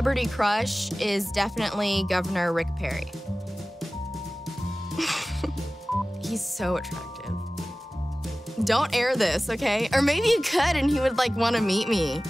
celebrity crush is definitely Governor Rick Perry. He's so attractive. Don't air this, okay? Or maybe you could and he would like want to meet me.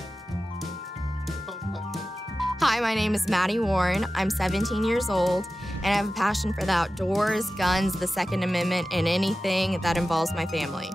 Hi, my name is Matti Warren. I'm 17 years old and I have a passion for the outdoors, guns, the Second Amendment, and anything that involves my family.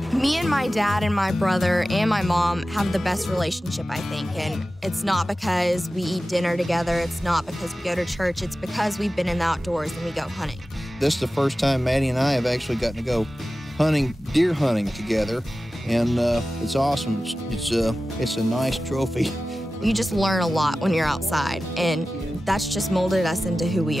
Me and my dad and my brother and my mom have the best relationship, I think. And it's not because we eat dinner together, it's not because we go to church, it's because we've been in the outdoors and we go hunting. This is the first time Matti and I have actually gotten to go hunting, deer hunting together. And uh, it's awesome. It's, it's, uh, it's a nice trophy. You just learn a lot when you're outside, and that's just molded us into who we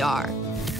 are.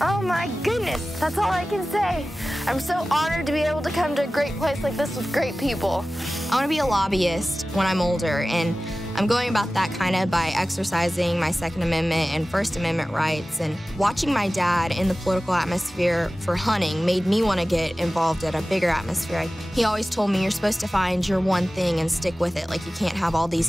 Oh my goodness, that's all I can say. I'm so honored to be able to come to a great place like this with great people. I want to be a lobbyist when I'm older, and I'm going about that kind of by exercising my Second Amendment and First Amendment rights. And watching my dad in the political atmosphere for hunting made me want to get involved at a bigger atmosphere. He always told me you're supposed to find your one thing and stick with it. Like you can't have all these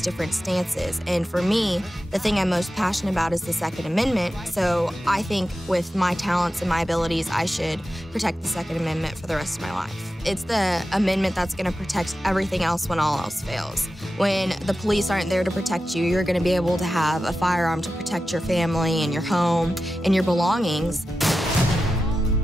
different stances. And for me, the thing I'm most passionate about is the Second Amendment. So I think with my talents and my abilities, I should protect the Second Amendment for the rest of my life. It's the amendment that's going to protect everything else when all else fails. When the police aren't there to protect you, you're going to be able to have a firearm to protect your family and your home and your belongings.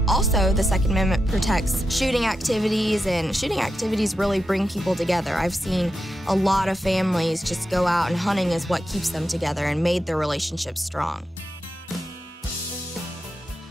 Also, the Second Amendment protects shooting activities, and shooting activities really bring people together. I've seen a lot of families just go out, and hunting is what keeps them together and made their relationships strong.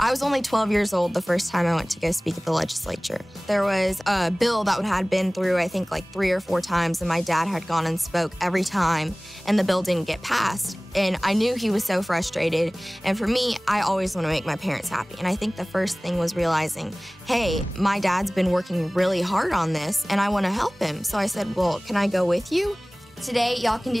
I was only 12 years old the first time I went to go speak at the legislature. There was a bill that had been through, I think, like three or four times, and my dad had gone and spoke every time, and the bill didn't get passed. And I knew he was so frustrated. And for me, I always want to make my parents happy. And I think the first thing was realizing, hey, my dad's been working really hard on this, and I want to help him. So I said, well, can I go with you? Today, y'all can do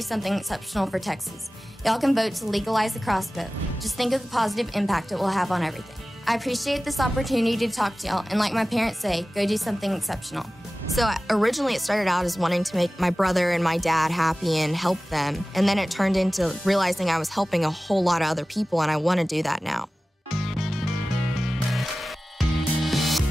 something exceptional for Texas. Y'all can vote to legalize the crossbow. Just think of the positive impact it will have on everything. I appreciate this opportunity to talk to y'all, and like my parents say, go do something exceptional. So originally it started out as wanting to make my brother and my dad happy and help them. And then it turned into realizing I was helping a whole lot of other people and I want to do that now.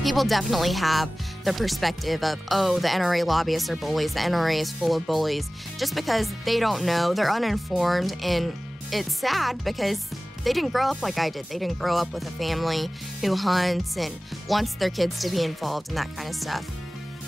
People definitely have the perspective of, oh, the NRA lobbyists are bullies, the NRA is full of bullies, just because they don't know, they're uninformed, and it's sad because they didn't grow up like I did. They didn't grow up with a family who hunts and wants their kids to be involved in that kind of stuff.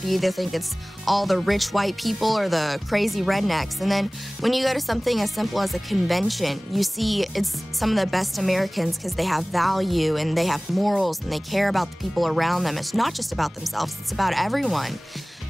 You either think it's all the rich white people or the crazy rednecks. And then when you go to something as simple as a convention, you see it's some of the best Americans because they have value and they have morals and they care about the people around them. It's not just about themselves, it's about everyone.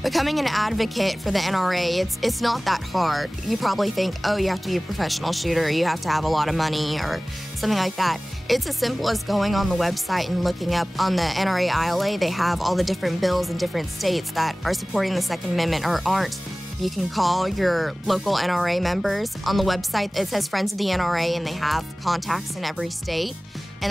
Becoming an advocate for the NRA, it's it's not that hard. You probably think, oh, you have to be a professional shooter, you have to have a lot of money or something like that. It's as simple as going on the website and looking up on the NRA ILA. They have all the different bills in different states that are supporting the Second Amendment or aren't. You can call your local NRA members on the website. It says Friends of the NRA, and they have contacts in every state. And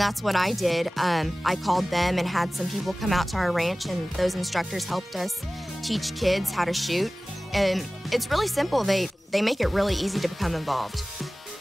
that's what I did. Um, I called them and had some people come out to our ranch, and those instructors helped us teach kids how to shoot. And it's really simple. They they make it really easy to become involved.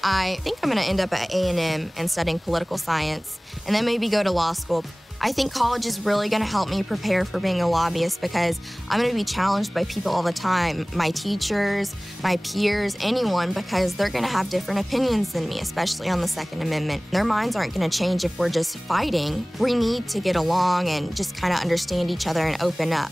I think I'm going to end up at A&M and studying political science, and then maybe go to law school. I think college is really going to help me prepare for being a lobbyist because I'm going to be challenged by people all the time my teachers, my peers, anyone because they're going to have different opinions than me, especially on the Second Amendment. Their minds aren't going to change if we're just fighting. We need to get along and just kind of understand each other and open up.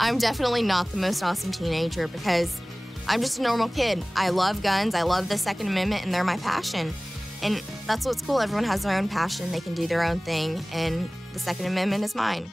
I'm definitely not the most awesome teenager because I'm just a normal kid. I love guns, I love the Second Amendment, and they're my passion. And that's what's cool. Everyone has their own passion, they can do their own thing, and the Second Amendment is mine.